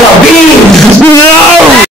like a bean. No!